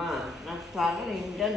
அம்மா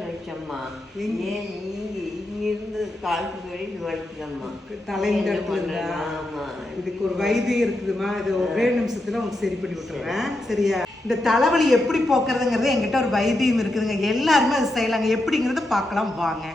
வச்சம்மா எங்க? ஏன் இங்க இங்கிருந்து காலுக்கு வெளியில் வலிக்குதம்மா? தலை இந்த என்ன இடத்துல இருந்தா? பண்றது? ஆமா. இதுக்கு ஒரு வைத்தியம் இருக்குதுமா? இது ஒரே நிமிஷத்துல உங்களுக்கு சரி பண்ணி விட்டுறேன். சரியா? இந்த தலைவலி எப்படி போக்குறதுங்கிறது என்கிட்ட ஒரு வைத்தியம் இருக்குதுங்க. எல்லாருமே அது செய்யலாங்க. எப்படிங்கிறத பார்க்கலாம். வாங்க.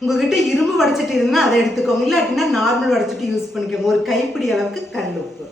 உங்ககிட்ட இரும்பு வடிச்சிட்டு இருந்தா அதை எடுத்துக்கோங்க. இல்லாட்டினா நார்மல் வடிச்சிட்டு யூஸ் பண்ணிக்கோங்க. ஒரு கைப்பிடி அளவுக்கு கல் உப்பு.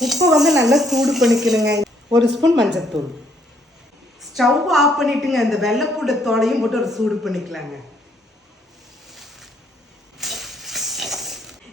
உப்பை வந்து நல்லா சூடு பண்ணிக்கணுங்க. ஒரு ஸ்பூன் மஞ்சத்தூள். ஸ்டவ் ஆஃப் பண்ணிட்டுங்க இந்த வெள்ளைப்பூண்டு தோடையும் போட்டு ஒரு சூடு பண்ணிக்கலாங்க.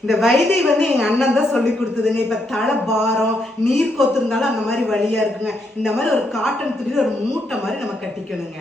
இந்த வயதை வந்து எங்க அண்ணன் தான் சொல்லி கொடுத்ததுங்க. இப்ப தலை பாரம் நீர் கொத்துருந்தாலும் அந்த மாதிரி வழியா இருக்குங்க. இந்த மாதிரி ஒரு காட்டன் துணியில் ஒரு மூட்டை மாதிரி நம்ம கட்டிக்கணுங்க.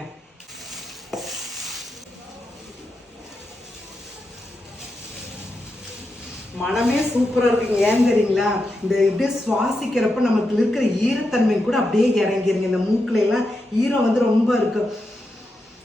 மனமே சூப்பராக இருக்குங்க. ஏன் தெரியுங்களா? இந்த இப்படியே சுவாசிக்கிறப்ப நமக்கு இருக்கிற ஈரத்தன்மை கூட அப்படியே இறங்கிருங்க. இந்த மூக்கில எல்லாம் ஈரம் வந்து ரொம்ப இருக்கு.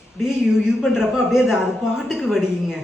அப்படியே யூ- இது பண்ணுறப்ப அப்படியே அது அது பாட்டுக்கு வடியுங்க.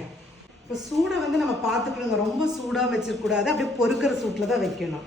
இப்போ சூடை வந்து நம்ம பார்த்துக்கணுங்க. ரொம்ப சூடாக வச்சிடக்கூடாது அப்படியே பொறுக்கிற சூட்டில் தான் வைக்கணும்.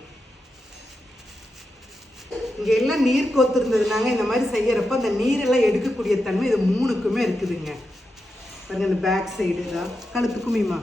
இங்கே எல்லாம் நீர் கோத்துருந்ததுனாங்க இந்த மாதிரி செய்கிறப்ப அந்த நீரெல்லாம் எடுக்கக்கூடிய தன்மை இது மூணுக்குமே இருக்குதுங்க. பாருங்க இந்த பேக் சைடு தான் கழுத்துக்குமேமா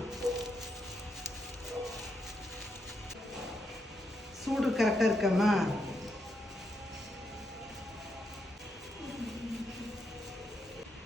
சூடு கரெக்டாக இருக்கம்மா.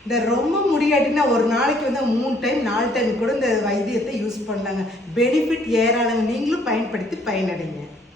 இந்த ரொம்ப முடியாட்டினா ஒரு நாளைக்கு வந்து மூணு டைம் நாலு டைம் கூட இந்த வைத்தியத்தை யூஸ் பண்ணாங்க பெனிஃபிட் ஏறானுங்க நீங்களும் பயன்படுத்தி பயனடைங்க.